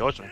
dodging.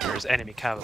There's enemy cav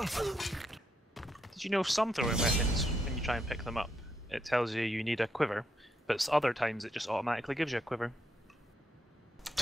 Did you know some throwing weapons, when you try and pick them up, it tells you you need a quiver, but other times it just automatically gives you a quiver.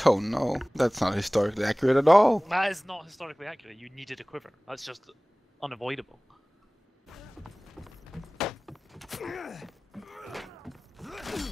Oh no, that's not historically accurate at all. That is not historically accurate. You needed a quiver. That's just unavoidable.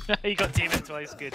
you got demon twice, good.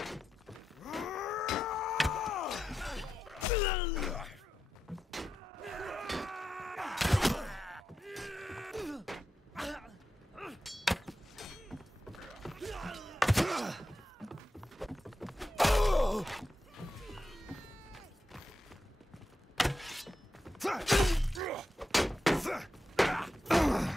Oh!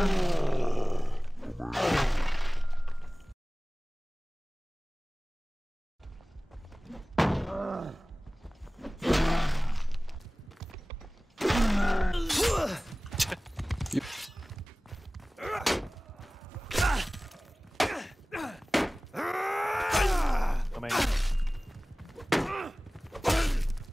I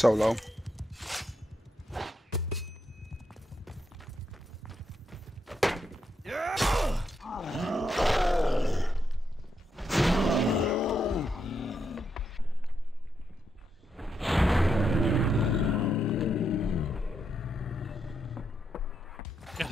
Solo.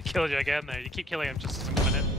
Killed you again there. You keep killing him just I'm coming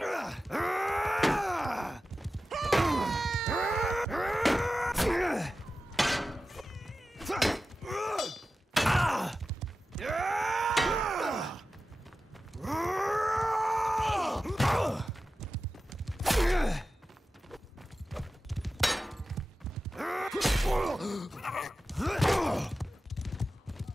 Ugh!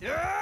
Yeah!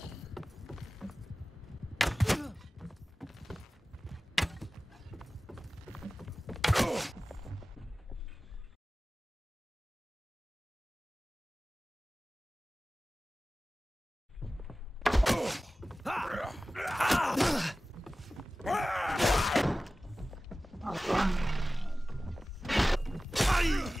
Ay!